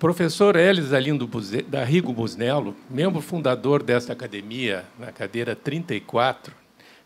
professor Elis Alindo da Rigo Busnello, membro fundador desta academia, na cadeira 34,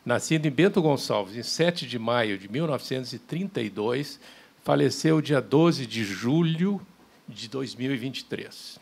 nascido em Bento Gonçalves em 7 de maio de 1932, faleceu dia 12 de julho de 2023.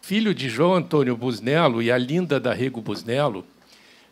Filho de João Antônio Busnello e Alinda da Rigo Busnello,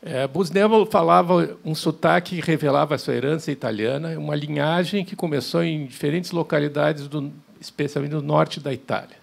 é, Busnello falava um sotaque que revelava sua herança italiana, uma linhagem que começou em diferentes localidades, do, especialmente no norte da Itália.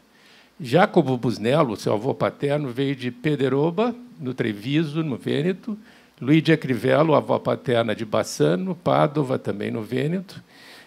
Jacobo Busnello, seu avô paterno, veio de Pederoba, no Treviso, no Vêneto. Luigi Crivello, avó paterna de Bassano, Padova, também no Vêneto.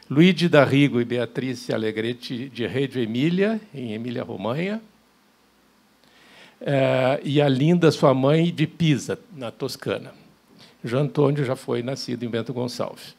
Luigi D'Arrigo e Beatrice Alegretti, de Reggio Emília, em Emília-Romanha é, e a Linda, sua mãe, de Pisa, na Toscana. João Antônio já foi nascido em Bento Gonçalves.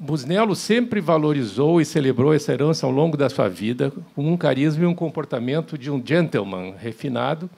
Busnello sempre valorizou e celebrou essa herança ao longo da sua vida, com um carisma e um comportamento de um gentleman refinado,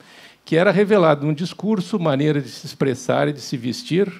que era revelado num discurso, maneira de se expressar e de se vestir,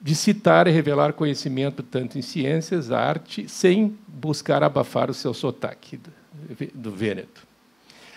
de citar e revelar conhecimento tanto em ciências, arte, sem buscar abafar o seu sotaque do Vêneto.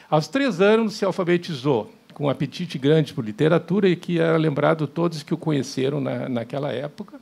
Aos três anos, se alfabetizou, com um apetite grande por literatura e que era lembrado todos que o conheceram na, naquela época,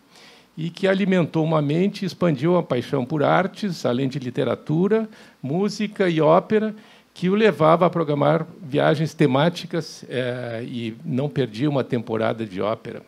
e que alimentou uma mente expandiu a paixão por artes, além de literatura, música e ópera, que o levava a programar viagens temáticas é, e não perdia uma temporada de ópera.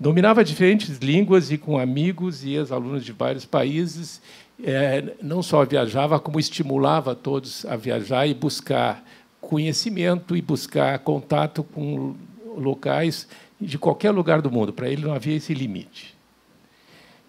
Dominava diferentes línguas e, com amigos e ex-alunos de vários países, é, não só viajava, como estimulava todos a viajar e buscar conhecimento e buscar contato com locais de qualquer lugar do mundo. Para ele não havia esse limite.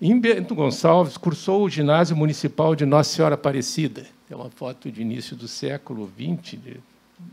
Em Bento Gonçalves, cursou o ginásio municipal de Nossa Senhora Aparecida. É uma foto de início do século XX.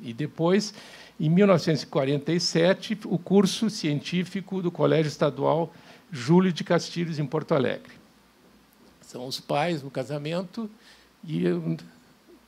E depois, em 1947, o curso científico do Colégio Estadual Júlio de Castilhos, em Porto Alegre. São os pais no casamento e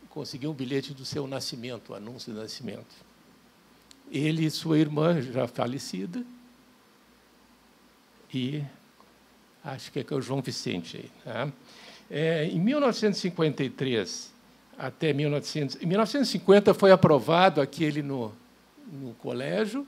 conseguiu um bilhete do seu nascimento, o anúncio do nascimento. Ele e sua irmã, já falecida, e acho que é o João Vicente. Tá? é, em 1953 até 1900, em 1950 foi aprovado aquele no, no colégio,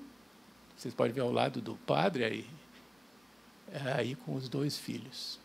vocês podem ver ao lado do padre aí, aí com os dois filhos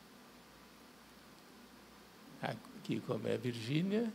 aqui como é Virgínia.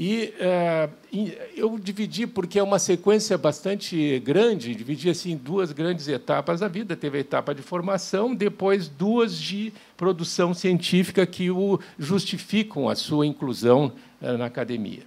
E uh, eu dividi, porque é uma sequência bastante grande, dividi assim, em duas grandes etapas da vida. Teve a etapa de formação, depois duas de produção científica que o justificam a sua inclusão uh, na academia.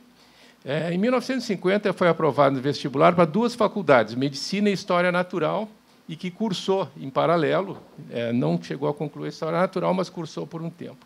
É, em 1950, foi aprovado no vestibular para duas faculdades, Medicina e História Natural, e que cursou em paralelo, é, não chegou a concluir História Natural, mas cursou por um tempo.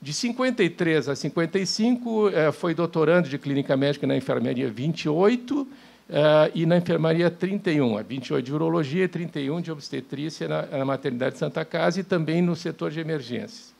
De 53 a 55, eh, foi doutorando de clínica médica na enfermaria 28 eh, e na enfermaria 31, 28 de urologia e 31 de obstetrícia na maternidade Santa Casa e também no setor de emergências.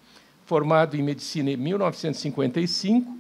Formado em medicina em 1955,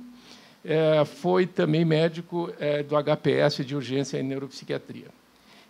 eh, foi também médico do HPS de urgência em neuropsiquiatria.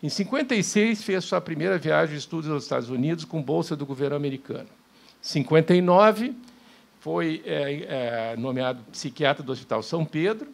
Em 56 fez sua primeira viagem de estudos aos Estados Unidos com bolsa do governo americano. 59 foi é, é, nomeado psiquiatra do Hospital São Pedro,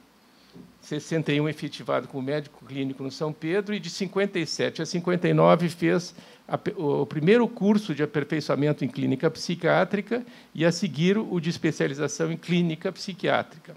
61 efetivado como médico clínico no São Pedro, e de 57 a 59 fez a, o primeiro curso de aperfeiçoamento em clínica psiquiátrica e, a seguir, o de especialização em clínica psiquiátrica.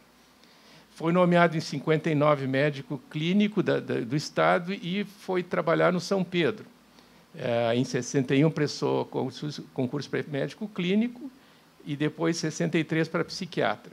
Foi nomeado em 59 médico clínico da, da, do Estado e foi trabalhar no São Pedro. É, em 61, prestou concurso, concurso médico clínico e depois 63 para psiquiatra.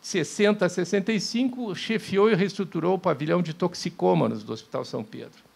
60 a 65, chefiou e reestruturou o pavilhão de toxicômanos do Hospital São Pedro.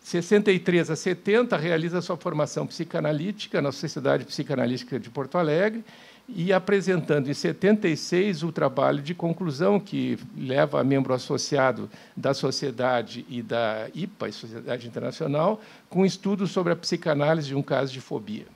63 a 70, realiza sua formação psicanalítica na Sociedade Psicanalítica de Porto Alegre e apresentando em 76 o trabalho de conclusão que leva a membro associado da sociedade e da IPA, Sociedade Internacional, com estudos sobre a psicanálise de um caso de fobia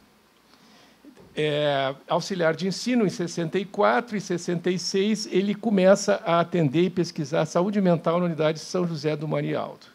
é, auxiliar de ensino em 64 e 66, ele começa a atender e pesquisar a saúde mental na unidade São José do Marialdo,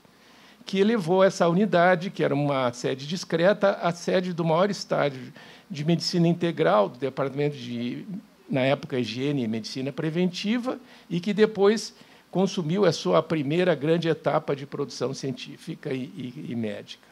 que elevou essa unidade, que era uma sede discreta, à sede do maior estádio de medicina integral do Departamento de na época higiene e medicina preventiva, e que depois consumiu a sua primeira grande etapa de produção científica e, e, e médica.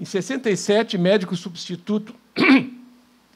Em 67, médico substituto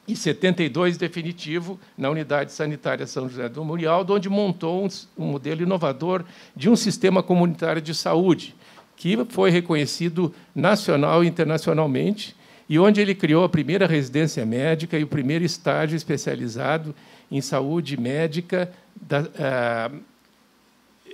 e 72 definitivo na Unidade Sanitária São José do Murialdo, onde montou um, modelo inovador de um sistema comunitário de saúde, que foi reconhecido nacional e internacionalmente, e onde ele criou a primeira residência médica e o primeiro estágio especializado em saúde médica da, ah,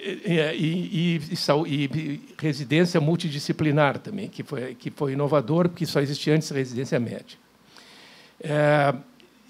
e, e, e, e, residência multidisciplinar também, que foi, que foi inovador, porque só existia antes residência médica. É,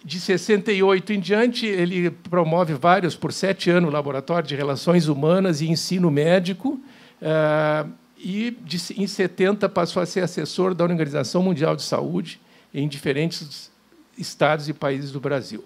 de 68 em diante, ele promove vários, por sete anos, laboratório de relações humanas e ensino médico, é, e de, em 70 passou a ser assessor da Organização Mundial de Saúde em diferentes estados e países do Brasil.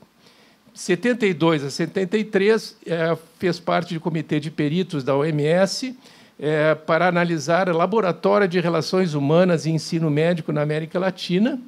72 a 73, é, fez parte do comitê de peritos da OMS é, para analisar o laboratório de relações humanas e ensino médico na América Latina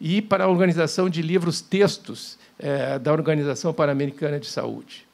e para a organização de livros textos é, da Organização Pan-Americana de Saúde.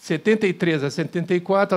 73 a 74,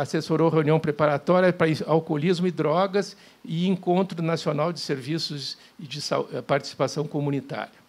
assessorou reunião preparatória para alcoolismo e drogas e encontro nacional de serviços e de participação comunitária.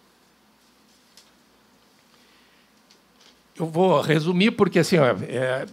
Eu vou resumir porque assim, ó, é,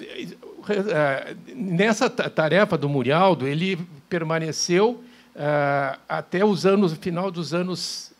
é, nessa tarefa do Murialdo ele permaneceu é, até os anos final dos anos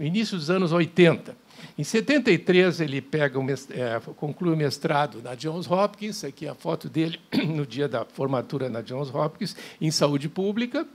início dos anos 80. Em 73 ele pega é, conclui o mestrado na Johns Hopkins, aqui a foto dele no dia da formatura na Johns Hopkins em saúde pública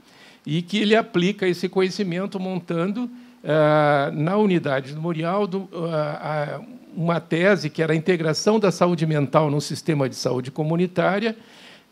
e que ele aplica esse conhecimento montando uh, na unidade do Murialdo uh, uma tese que era a integração da saúde mental no sistema de saúde comunitária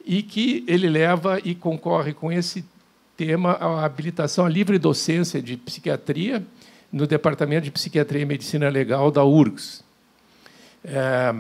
e que ele leva e concorre com esse tema a habilitação à livre docência de psiquiatria no Departamento de Psiquiatria e Medicina Legal da URGS. É,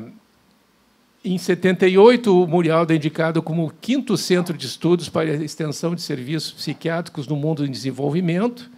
em 78, o Murialdo é indicado como o quinto centro de estudos para a extensão de serviços psiquiátricos no mundo em desenvolvimento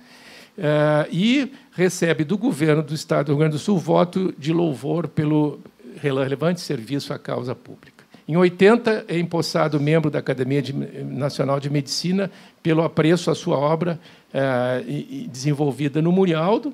Uh, e recebe do governo do Estado do Rio Grande do Sul voto de louvor pelo relevante serviço à causa pública. Em 80, é empossado membro da Academia de, Nacional de Medicina pelo apreço à sua obra uh, desenvolvida no Murialdo,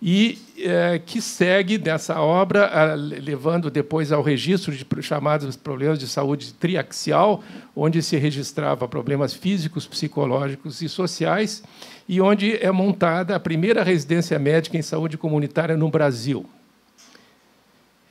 e uh, que segue dessa obra, levando depois ao registro de chamados problemas de saúde triaxial, onde se registrava problemas físicos, psicológicos e sociais, e onde é montada a primeira residência médica em saúde comunitária no Brasil.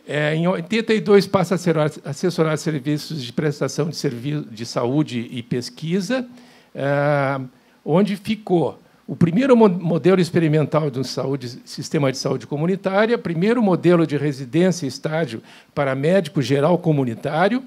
É, em 82 passa a assessorar serviços de prestação de, serviço, de saúde e pesquisa, é, onde ficou o primeiro modelo experimental do saúde, sistema de saúde comunitária, primeiro modelo de residência e estágio para médico geral comunitário,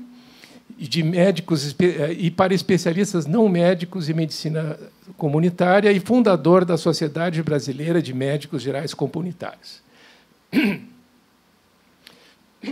e de médicos eh, e para especialistas não médicos em medicina comunitária e fundador da Sociedade Brasileira de Médicos Gerais Comunitários.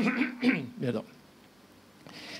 Perdão.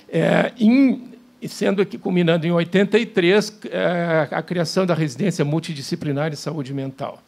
É, em, sendo aqui culminando em 83 é, a criação da residência multidisciplinar de saúde mental.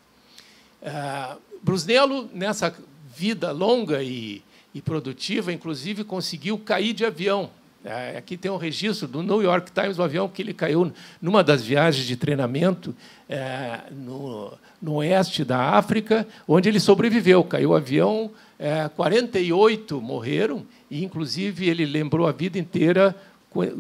É, Brusnello, nessa vida longa e, e produtiva, inclusive conseguiu cair de avião é, aqui tem um registro do New York Times, um avião que ele caiu numa das viagens de treinamento é, no, no, oeste da África, onde ele sobreviveu. Caiu o avião, é, 48 morreram, e, inclusive, ele lembrou a vida inteira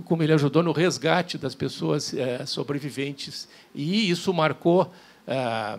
como ele ajudou no resgate das pessoas é, sobreviventes. E isso marcou, é,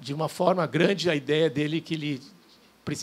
de uma forma grande, a ideia dele que ele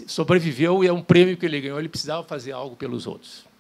sobreviveu e é um prêmio que ele ganhou, ele precisava fazer algo pelos outros.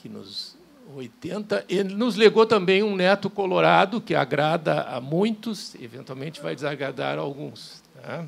que nos 80, ele nos legou também um neto colorado que agrada a muitos, eventualmente vai desagradar a alguns. Tá?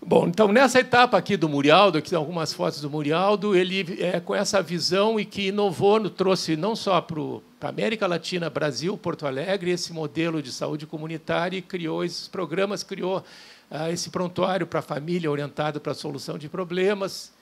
Bom, então nessa etapa aqui do Murialdo, aqui tem algumas fotos do Murialdo, ele é com essa visão e que inovou, trouxe não só para a América Latina, Brasil, Porto Alegre, esse modelo de saúde comunitária e criou esses programas, criou ah, esse prontuário para a família orientado para a solução de problemas,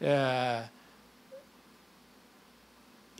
é,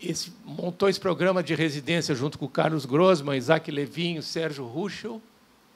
esse, montou esse programa de residência junto com Carlos Grossman, Isaac Levinho, Sérgio Ruschel.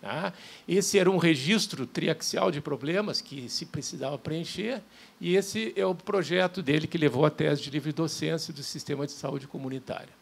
Tá? Esse era um registro triaxial de problemas que se precisava preencher, e esse é o projeto dele que levou à tese de livre docência do sistema de saúde comunitária.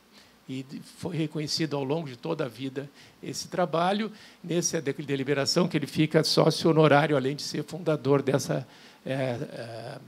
E foi reconhecido ao longo de toda a vida esse trabalho, nessa deliberação que ele fica sócio honorário, além de ser fundador dessa é, é,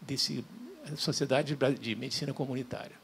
desse Sociedade de Medicina Comunitária.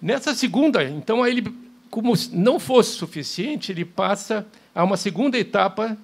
Nessa segunda, então, ele, como não fosse suficiente, ele passa a uma segunda etapa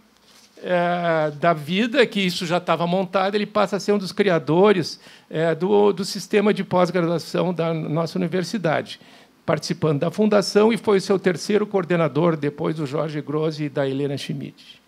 é, da vida, que isso já estava montado, ele passa a ser um dos criadores é, do, do sistema de pós-graduação da nossa universidade, participando da fundação e foi seu terceiro coordenador, depois do Jorge Grossi e da Helena Schmidt.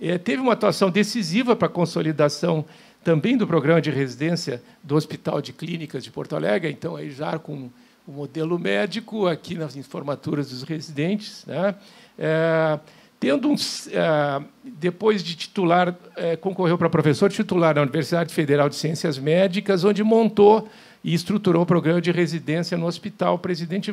É, teve uma atuação decisiva para a consolidação também do programa de residência do Hospital de Clínicas de Porto Alegre, então aí já com o modelo médico aqui nas formaturas dos residentes, né? É, tendo um, é, depois de titular, é, concorreu para professor titular na Universidade Federal de Ciências Médicas, onde montou e estruturou o programa de residência no Hospital Presidente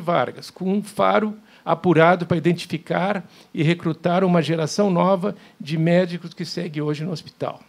Vargas, com um faro apurado para identificar e recrutar uma geração nova de médicos que segue hoje no hospital.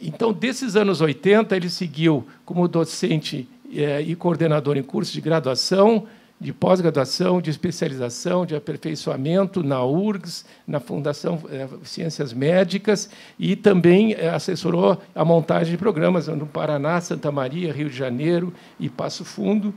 Então, desses anos 80, ele seguiu como docente e coordenador em cursos de graduação, de pós-graduação, de especialização, de aperfeiçoamento na URGS, na Fundação eh, Ciências Médicas, e também eh, assessorou a montagem de programas no Paraná, Santa Maria, Rio de Janeiro e Passo Fundo,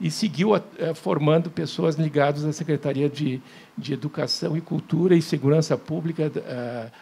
e seguiu formando pessoas ligadas à Secretaria de, de Educação e Cultura e Segurança Pública,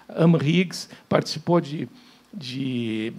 AMRIGS, participou de, de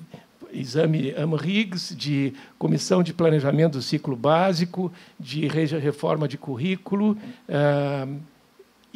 exame AMRIGS, de comissão de planejamento do ciclo básico, de reforma de currículo. Ah,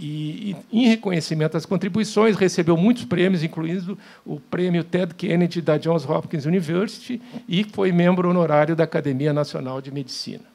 e, em reconhecimento às contribuições, recebeu muitos prêmios, incluindo o prêmio Ted Kennedy da Johns Hopkins University, e foi membro honorário da Academia Nacional de Medicina.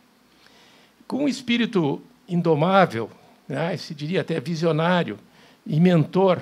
Com um espírito indomável, né, se diria até visionário, e mentor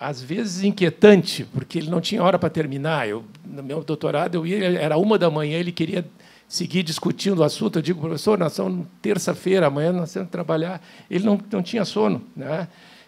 às vezes inquietante, porque ele não tinha hora para terminar. Eu, no meu doutorado, eu ia, era uma da manhã, ele queria seguir discutindo o assunto. Eu digo, professor, nós estamos terça-feira, amanhã nós temos que trabalhar. Ele não, não tinha sono. Né?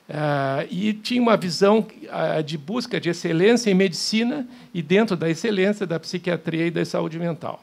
Ah, e tinha uma visão ah, de busca de excelência em medicina e, dentro da excelência, da psiquiatria e da saúde mental.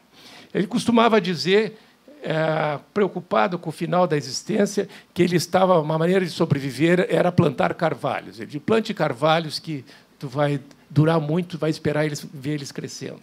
Ele costumava dizer é, preocupado com o final da existência, que ele estava, uma maneira de sobreviver era plantar carvalhos. Ele plante carvalhos que tu vai durar muito, vai esperar eles ver eles crescendo.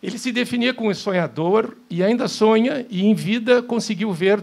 Ele se definia como sonhador e ainda sonha e em vida conseguiu ver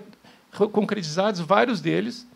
concretizados vários deles,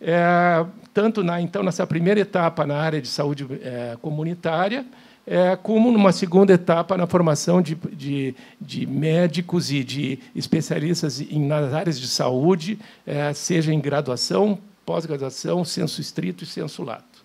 é, tanto na então nessa primeira etapa na área de saúde é, comunitária, é, como numa segunda etapa na formação de, de, de médicos e de especialistas em, nas áreas de saúde, é, seja em graduação, pós-graduação, senso estrito e senso lato.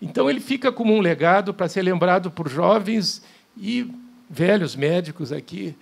Então, ele fica como um legado para ser lembrado por jovens e velhos médicos aqui,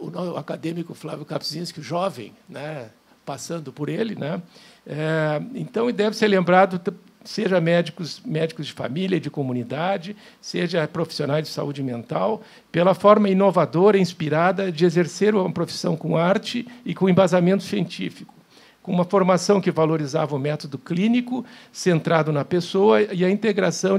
o acadêmico Flávio Kapczynski, jovem, né, passando por ele. Né? É, então, deve ser lembrado seja médicos, médicos de família e de comunidade, seja profissionais de saúde mental, pela forma inovadora e inspirada de exercer uma profissão com arte e com embasamento científico, com uma formação que valorizava o método clínico, centrado na pessoa, e a integração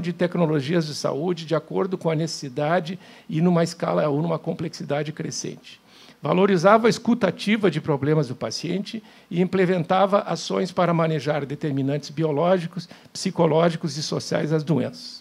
de tecnologias de saúde de acordo com a necessidade e numa escala ou numa complexidade crescente. Valorizava a escuta ativa de problemas do paciente e implementava ações para manejar determinantes biológicos, psicológicos e sociais das doenças.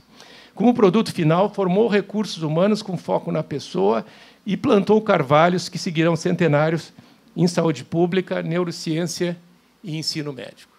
Como produto final, formou recursos humanos com foco na pessoa e plantou carvalhos que seguirão centenários em saúde pública, neurociência e ensino médico.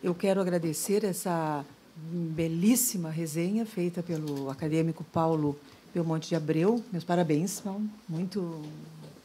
Eu quero agradecer essa belíssima resenha feita pelo acadêmico Paulo Belmonte de Abreu. Meus parabéns, Paulo. muito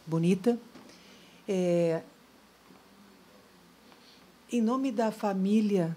bonita. É... Em nome da família,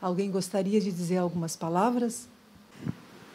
alguém gostaria de dizer algumas palavras?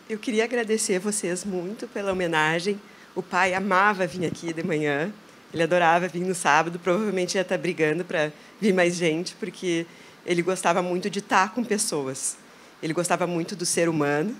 Eu queria agradecer a vocês muito pela homenagem. O pai amava vir aqui de manhã. Ele adorava vir no sábado. Provavelmente ia estar brigando para vir mais gente, porque ele gostava muito de estar com pessoas. Ele gostava muito do ser humano.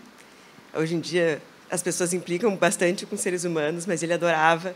Hoje em dia as pessoas implicam bastante com seres humanos, mas ele adorava.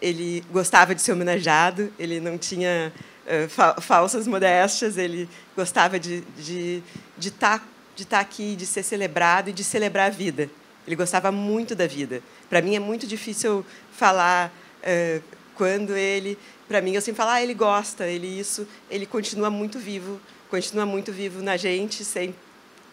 Ele gostava de ser homenageado. Ele não tinha uh, fa falsas modéstias. Ele gostava de de de estar tá, de estar tá aqui, de ser celebrado e de celebrar a vida. Ele gostava muito da vida. Para mim é muito difícil falar uh, quando ele, para mim eu sempre falo, ah, ele gosta, ele isso, ele continua muito vivo, continua muito vivo na gente, sempre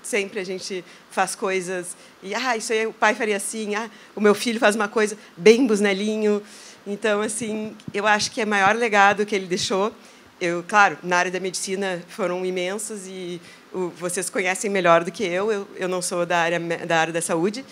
sempre a gente faz coisas e ah isso aí o pai faria assim ah o meu filho faz uma coisa bem busnelinho então assim eu acho que é o maior legado que ele deixou eu claro na área da medicina foram imensos e o, vocês conhecem melhor do que eu. eu eu não sou da área da área da saúde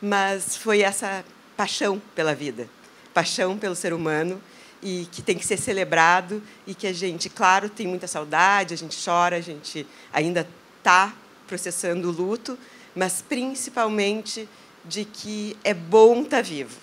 mas foi essa paixão pela vida, paixão pelo ser humano e que tem que ser celebrado e que a gente, claro, tem muita saudade, a gente chora, a gente ainda está processando o luto, mas principalmente de que é bom estar tá vivo.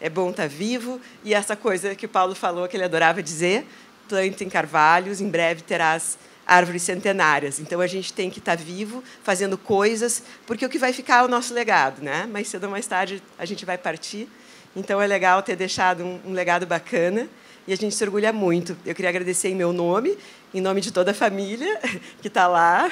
É bom estar tá vivo e essa coisa que o Paulo falou que ele adorava dizer, plantem carvalhos, em breve terás árvores centenárias. Então a gente tem que estar vivo, fazendo coisas, porque o que vai ficar é o nosso legado, né? Mais cedo ou mais tarde a gente vai partir. Então é legal ter deixado um, um legado bacana e a gente se orgulha muito. Eu queria agradecer em meu nome, em nome de toda a família que está lá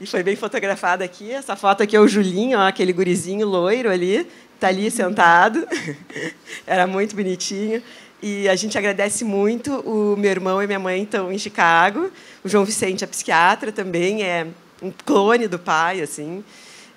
e foi bem fotografada aqui. Essa foto aqui é o Julinho, ó, aquele gurizinho loiro ali, está ali sentado. Era muito bonitinho. E a gente agradece muito. O meu irmão e minha mãe estão em Chicago. O João Vicente é psiquiatra também, é um clone do pai, assim.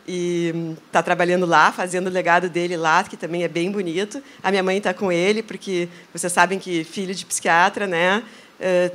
E está trabalhando lá, fazendo o legado dele lá, que também é bem bonito. A minha mãe está com ele, porque vocês sabem que filho de psiquiatra, né?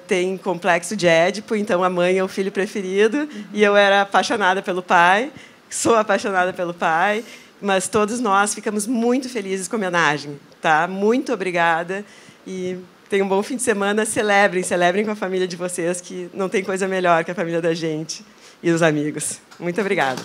Tem complexo de Édipo, então a mãe é o filho preferido uhum. e eu era apaixonada pelo pai, sou apaixonada pelo pai, mas todos nós ficamos muito felizes com a homenagem. Tá? Muito obrigada e tenham um bom fim de semana. Celebrem, celebrem com a família de vocês, que não tem coisa melhor que a família da gente e os amigos. Muito obrigada.